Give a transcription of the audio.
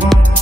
one.